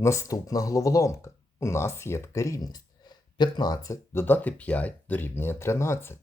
Наступна головоломка. У нас є така рівність. 15 додати 5 дорівнює 13.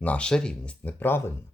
Наша рівність неправильна.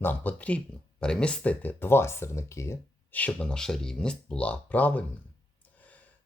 Нам потрібно перемістити два сірники, щоб наша рівність була правильною.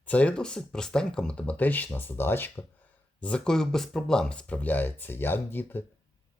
Це є досить простенька математична задачка, з якою без проблем справляються як діти,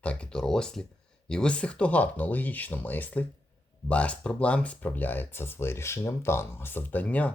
так і дорослі. І усі, хто гарно логічно мислить, без проблем справляється з вирішенням даного завдання.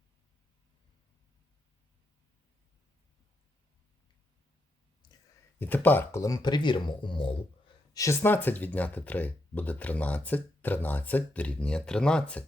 І тепер, коли ми перевіримо умову, 16 відняти 3 буде 13, 13 дорівнює 13.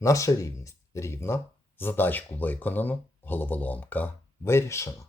Наша рівність рівна, задачку виконано, головоломка вирішена.